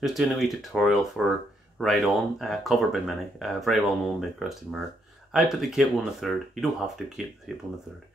Just doing a wee tutorial for Ride On, uh, covered by many, uh, very well known by Christy Moore. I put the capo in the third. You don't have to keep the capo in the third.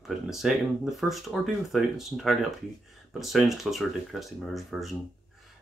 You put it in the second, the first, or do without. It's entirely up to you. But it sounds closer to Christy Moore's version.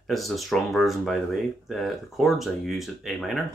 This is a strum version, by the way. The, the chords I use is A minor,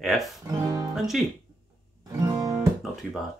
F, and G. Not too bad.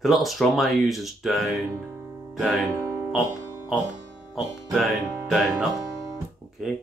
The little strum I use is down, down, up, up, up, down, down, up. Okay.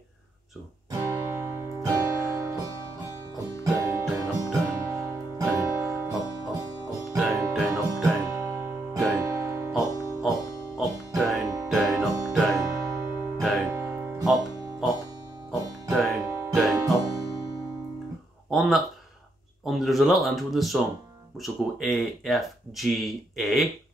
On there's a little intro of the song, which will go A, F, G, A,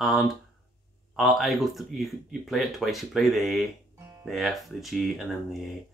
and I, I go through, you, you play it twice, you play the A, the F, the G, and then the A.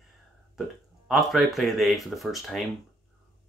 But after I play the A for the first time,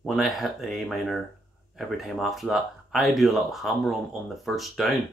when I hit the A minor every time after that, I do a little hammer on, on the first down.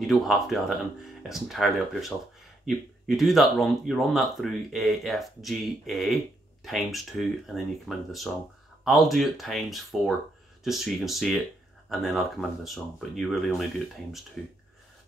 You don't have to add it and it's entirely up to yourself. You you do that run you run that through A, F, G, A times two and then you come into the song. I'll do it times four just so you can see it and then I'll come into the song but you really only do it times two.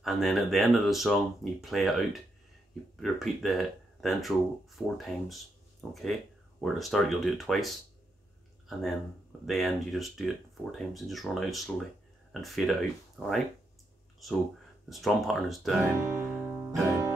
And then at the end of the song you play it out, you repeat the, the intro four times, okay? Where at the start you'll do it twice and then at the end you just do it four times and just run out slowly and fade it out, alright? So the strum pattern is down, down,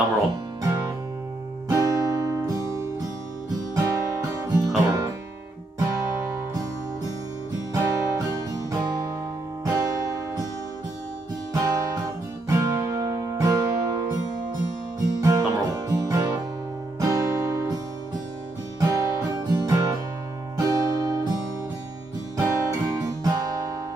time.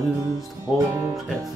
Finest horse F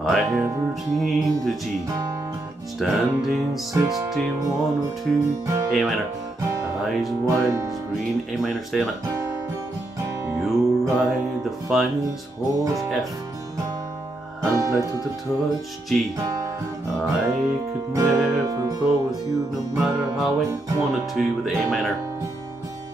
I ever dreamed a G Standing 61 or 2 A minor. Eyes wide as green. A minor. Stay on it you ride the finest horse F Hands light to the touch G. I could never go with you no matter how I wanted to. With A minor.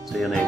Stay on A.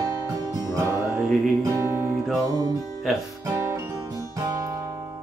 Ride on F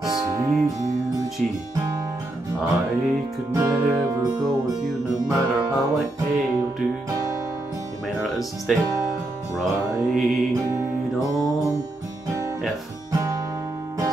C U G. I could never go with you no matter how I or do. A minor is stay Ride on. F.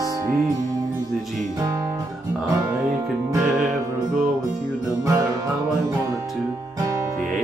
C the G. I could never go with you no matter how I wanted to. The A.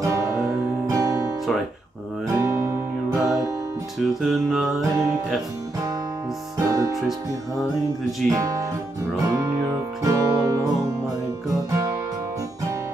Ride. Sorry. When you ride into the night. F Without a trace behind the G. Run your claw along my God.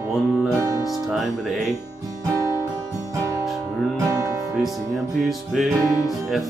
One last time with A. the A facing empty space. F.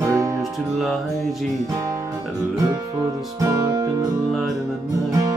Where used to lie G. I look for the spark and the light in the night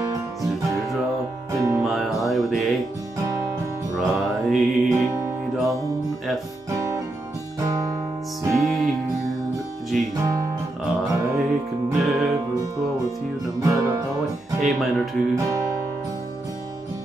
with you no matter how I A minor two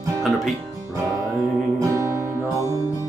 and repeat. Ride on.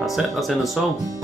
That's it, that's in the song. You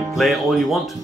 can play it all you want.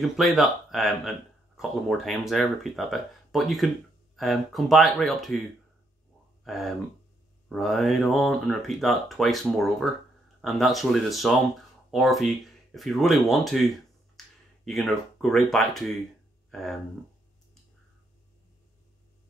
You can play that um, a couple of more times there, repeat that bit. But you can um, come back right up to um, right on and repeat that twice more over. And that's really the song. Or if you if you really want to, you're gonna go right back to um,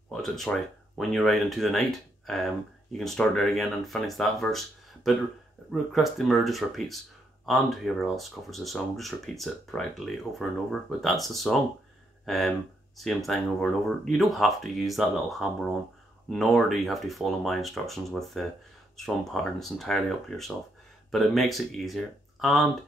what is it? Sorry, when you ride into the night. Um, you can start there again and finish that verse. But Moore just repeats, and whoever else covers the song just repeats it practically over and over. But that's the song. Um, same thing over and over. You don't have to use that little hammer on, nor do you have to follow my instructions with the strum pattern. It's entirely up to yourself. But it makes it easier. And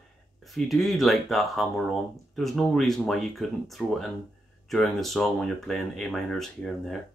if you do like that hammer on, there's no reason why you couldn't throw it in during the song when you're playing A minors here and there.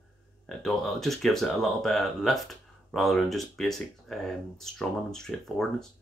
It, it just gives it a little bit of lift rather than just basic um, strumming and straightforwardness.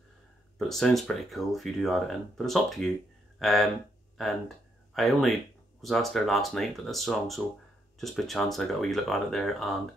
But it sounds pretty cool if you do add it in, but it's up to you. Um, and I only was asked there last night about this song, so just by chance I got a wee look at it there, and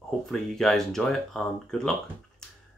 hopefully you guys enjoy it, and good luck.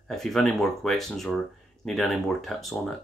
If you've any more questions or need any more tips on it,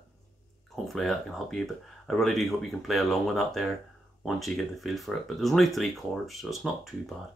hopefully that can help you. But I really do hope you can play along with that there once you get the feel for it. But there's only three chords, so it's not too bad.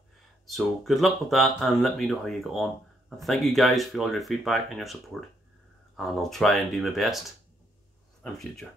So good luck with that, and let me know how you get on. And thank you guys for all your feedback and your support. And I'll try and do my best in future.